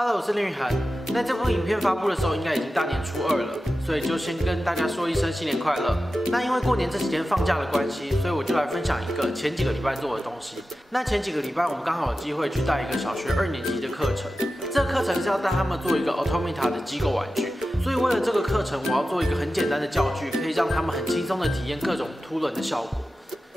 Hello，我是林雨涵。那这部影片发布的时候，应该已经大年初二了，所以就先跟大家说一声新年快乐。那因为过年这几天放假的关系，所以我就来分享一个前几个礼拜做的东西。那前几个礼拜我们刚好有机会去带一个小学二年级的课程，这个课程是要带他们做一个 Automata 的机构玩具。所以为了这个课程，我要做一个很简单的教具，可以让他们很轻松的体验各种凸轮的效果。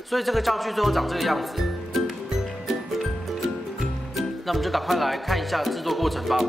所以这个教具最后长这个样子。那我们就赶快来看一下制作过程吧。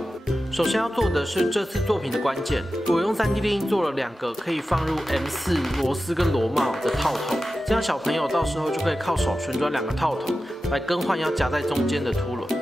首先要做的是这次作品的关键，我用 3D 列印做了两个可以放入 M4 螺丝跟螺帽的套筒，这样小朋友到时候就可以靠手旋转两个套筒来更换要夹在中间的凸轮。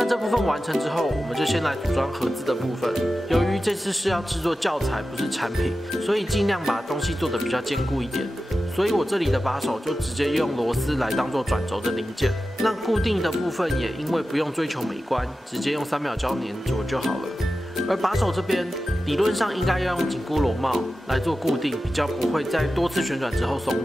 但这部分完成之后，我们就先来组装盒子的部分。由于这次是要制作教材，不是产品，所以尽量把东西做得比较坚固一点。所以我这里的把手就直接用螺丝来当做转轴的零件。那固定的部分也因为不用追求美观，直接用三秒胶粘着就好了。而把手这边理论上应该要用紧箍螺帽来做固定，比较不会在多次旋转之后松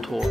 脱。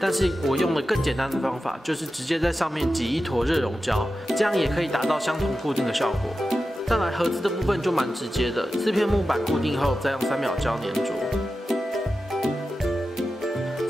但是我用了更简单的方法，就是直接在上面挤一坨热熔胶，这样也可以达到相同固定的效果。再来盒子的部分就蛮直接的，四片木板固定后，再用三秒胶粘着。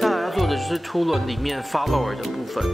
再来要做的就是凸轮里面 follower 的部分，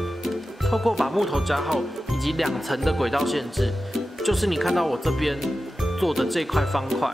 透过把木头加厚以及两层的轨道限制，就是你看到我这边做的这块方块，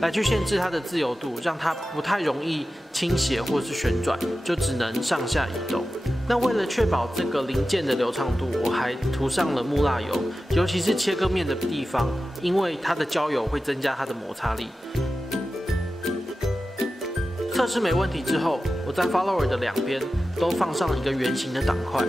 来去限制它的自由度，让它不太容易倾斜或是旋转，就只能上下移动。那为了确保这个零件的流畅度，我还涂上了木蜡油，尤其是切割面的地方，因为它的焦油会增加它的摩擦力。测试没问题之后，我在 follower 的两边都放上了一个圆形的挡块，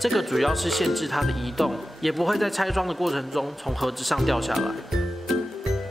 这个主要是限制它的移动，也不会在拆装的过程中从盒子上掉下来。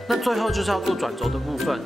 那最后就是要做转轴的部分，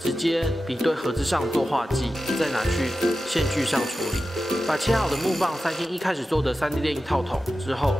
直接比对盒子上做画记，再拿去线锯上处理。把切好的木棒塞进一开始做的 3D 电影套筒之后，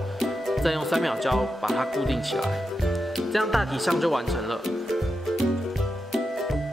再用三秒胶把它固定起来，这样大体上就完成了。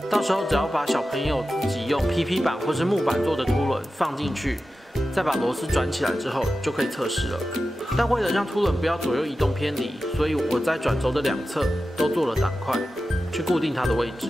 到时候只要把小朋友自己用 PP 板或是木板做的凸轮放进去，再把螺丝转起来之后，就可以测试了。但为了让凸轮不要左右移动偏离，所以我在转轴的两侧都做了挡块，去固定它的位置。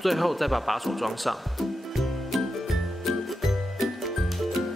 最后再把把手装上，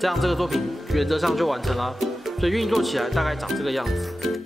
这样这个作品原则上就完成了。所以运作起来大概长这个样子。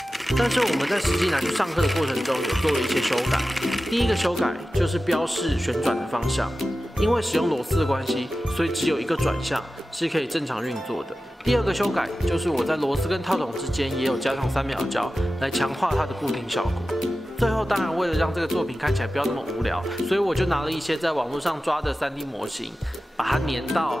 但是我们在实际拿去上课的过程中，有做了一些修改。第一个修改就是标示旋转的方向，因为使用螺丝的关系，所以只有一个转向是可以正常运作的。第二个修改就是我在螺丝跟套筒之间也有加上三秒胶，来强化它的固定效果。最后，当然为了让这个作品看起来不要那么无聊，所以我就拿了一些在网络上抓的 3D 模型，把它粘到。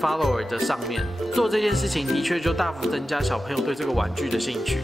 follower 的上面做这件事情，的确就大幅增加小朋友对这个玩具的兴趣。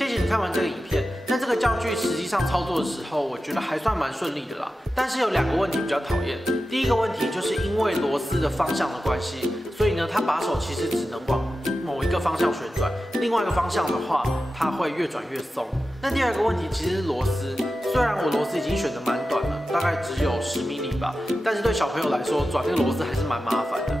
看完这个影片。那这个教具实际上操作的时候，我觉得还算蛮顺利的啦。但是有两个问题比较讨厌。第一个问题就是因为螺丝的方向的关系，所以呢，它把手其实只能往某一个方向旋转，另外一个方向的话，它会越转越松。那第二个问题其实是螺丝，虽然我螺丝已经选的蛮短了，大概只有十米米吧，但是对小朋友来说，转那个螺丝还是蛮麻烦的。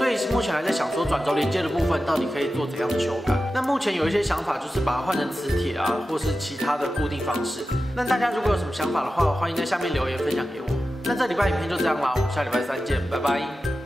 所以目前还在想说转轴连接的部分到底可以做怎样的修改。那目前有一些想法，就是把它换成磁铁啊，或是其他的固定方式。那大家如果有什么想法的话，欢迎在下面留言分享给我。那这礼拜影片就这样啦，我们下礼拜三见，拜拜。